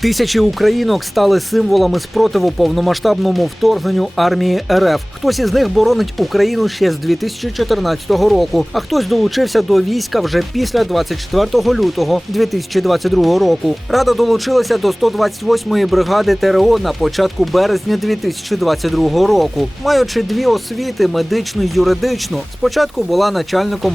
Тисячі українок стали символами спротиву повномасштабному вторгненню армії РФ. Хтось із них боронить Україну ще з 2014 року, а хтось долучився до війська вже після 24 лютого 2022 року. Рада долучилася до 128-ї бригади ТРО на початку березня 2022 року. Маючи дві освіти медичну й юридичну, спочатку була начальником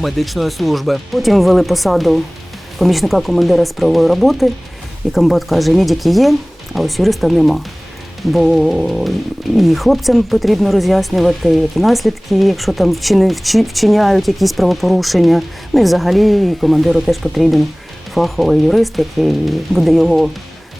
медичної служби. Потім ввели посаду помічника командира з роботи, і комбат каже, медики є, а ось юриста нема. Бо і хлопцям потрібно роз'яснювати, які наслідки, якщо там вчиняють якісь правопорушення. Ну і взагалі командиру теж потрібен фаховий юрист, який буде його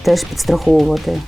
теж підстраховувати.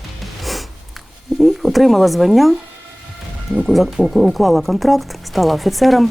І отримала звання, уклала контракт, стала офіцером.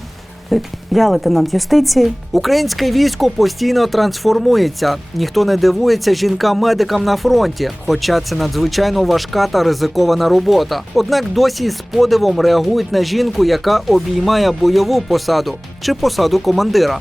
Я лейтенант юстиції. Українське військо постійно трансформується. Ніхто не дивується жінкам-медикам на фронті, хоча це надзвичайно важка та ризикована робота. Однак досі з подивом реагують на жінку, яка обіймає бойову посаду чи посаду командира.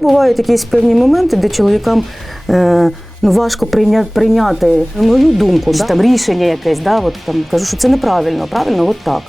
Бувають якісь певні моменти, де чоловікам е, ну, важко прийня, прийняти мою думку, да? там рішення якесь, да? от, там, кажу, що це неправильно, правильно, от так.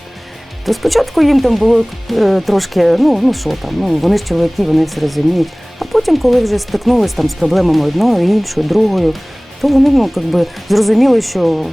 То спочатку їм там було е, трошки, ну, ну що там, ну, вони ж чоловіки, вони все розуміють. А потім, коли вже стикнулись там з проблемами одною, іншою, другою, то вони ну, би, зрозуміли, що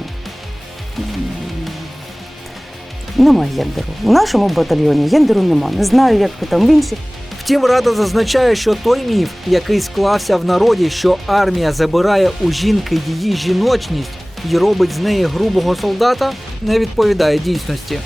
немає гендеру. У нашому батальйоні гендеру нема. Не знаю, як там в інших. Втім, рада зазначає, що той міф, який склався в народі, що армія забирає у жінки її жіночність і робить з неї грубого солдата, не відповідає дійсності.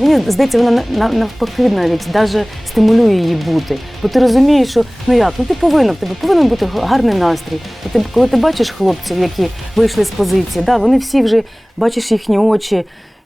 Мені здається, вона на- на- навпаки навіть даже стимулює її бути. Бо ти розумієш, що ну як, ну ти повинна, в тебе повинен бути гарний настрій. Ти, коли ти бачиш хлопців, які вийшли з позиції, да, вони всі вже бачиш їхні очі,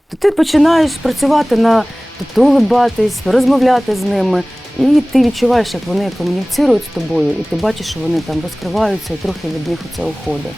то ти починаєш працювати на тобто улибатись, розмовляти з ними. І ти відчуваєш, як вони комуніцирують з тобою, і ти бачиш, що вони там розкриваються і трохи від них оце уходить.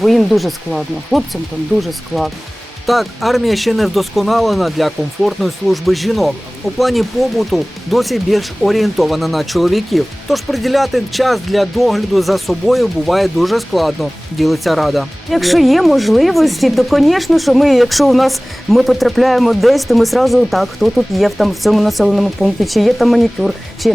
Бо їм дуже складно, хлопцям там дуже складно. Так, армія ще не вдосконалена для комфортної служби жінок. У плані побуту досі більш орієнтована на чоловіків. Тож приділяти час для догляду за собою буває дуже складно, ділиться рада. Якщо є можливості, то звісно, що ми, якщо у нас ми потрапляємо десь, то ми зразу так, хто тут є там в цьому населеному пункті, чи є там манікюр, чи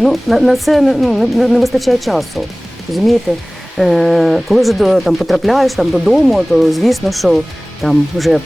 ну на, на це не- ну, не, не вистачає часу. Розумієте? Е, коли вже до там потрапляєш там додому, то звісно, що там вже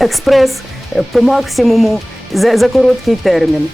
експрес е, по максимуму за, за короткий термін.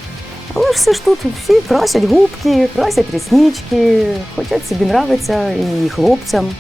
Але ж все ж тут всі красять губки, красять ріснички, хочуть собі нравиться і хлопцям.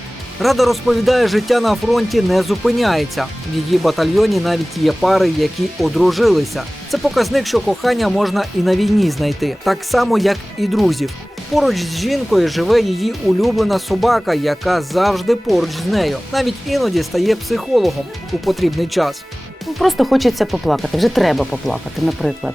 Рада розповідає, життя на фронті не зупиняється. В її батальйоні навіть є пари, які одружилися. Це показник, що кохання можна і на війні знайти, так само як і друзів. Поруч з жінкою живе її улюблена собака, яка завжди поруч з нею. Навіть іноді стає психологом у потрібний час. Ну, Просто хочеться поплакати, вже треба поплакати, наприклад.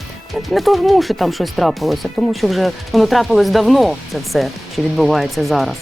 Не- тому, що там щось трапилося, тому що вже воно трапилось давно, це все, що відбувається зараз.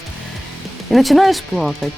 І починаєш плакати.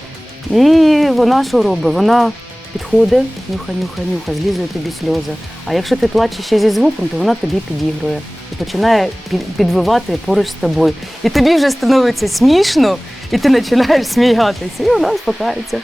І вона що робить? Вона підходить, нюха, нюха, нюха, злізує тобі сльози. А якщо ти плачеш ще зі звуком, то вона тобі підігрує і починає під- підвивати поруч з тобою. І тобі вже становиться смішно, і ти починаєш сміятися, і вона успокається.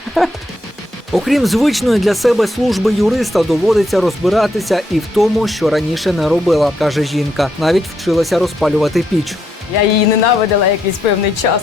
Окрім звичної для себе служби юриста, доводиться розбиратися і в тому, що раніше не робила, каже жінка. Навіть вчилася розпалювати піч. Я її ненавидила якийсь певний час.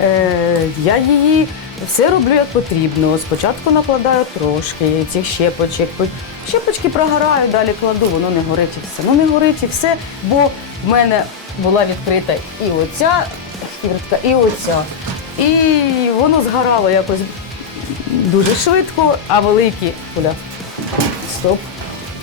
Е, я її все роблю як потрібно. Спочатку накладаю трошки цих щепочок. Щепочки прогораю, далі кладу, воно не горить і все. Ну не горить і все, бо в мене була відкрита і оця хвіртка, і оця. І воно згорало якось дуже швидко, а великі. Куди? Стоп.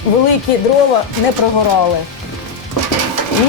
Великі дрова не прогорали.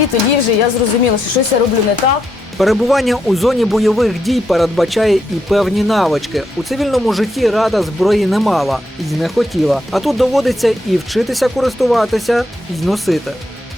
І тоді вже я зрозуміла, що щось я роблю не так. Перебування у зоні бойових дій передбачає і певні навички. У цивільному житті рада зброї не мала і не хотіла. А тут доводиться і вчитися користуватися, і носити.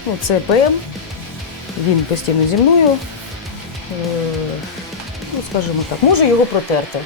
Ну, це ПМ. Він постійно зі мною. Ну, скажімо так, можу його протерти.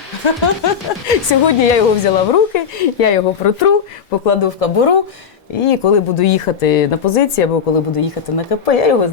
Сьогодні я його взяла в руки, я його протру, покладу в кабуру. І коли буду їхати на позиції або коли буду їхати на КП, я його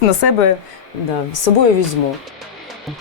на себе да, з собою візьму.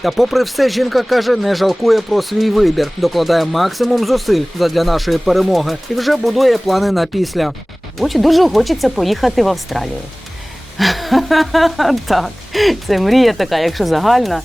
Та, попри все, жінка каже, не жалкує про свій вибір, докладає максимум зусиль задля нашої перемоги і вже будує плани на після. Очень дуже хочеться поїхати в Австралію. так, це мрія така, якщо загальна,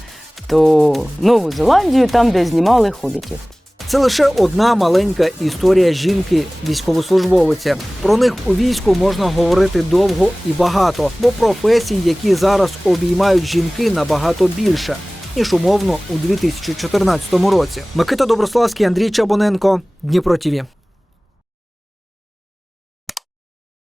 то Нову Зеландію, там, де знімали хобітів. Це лише одна маленька історія жінки військовослужбовиці. Про них у війську можна говорити довго і багато, бо професій, які зараз обіймають жінки, набагато більше. Ніж умовно у 2014 році. Микита Доброславський, Андрій Чабоненко, Дніпро ТІВІ.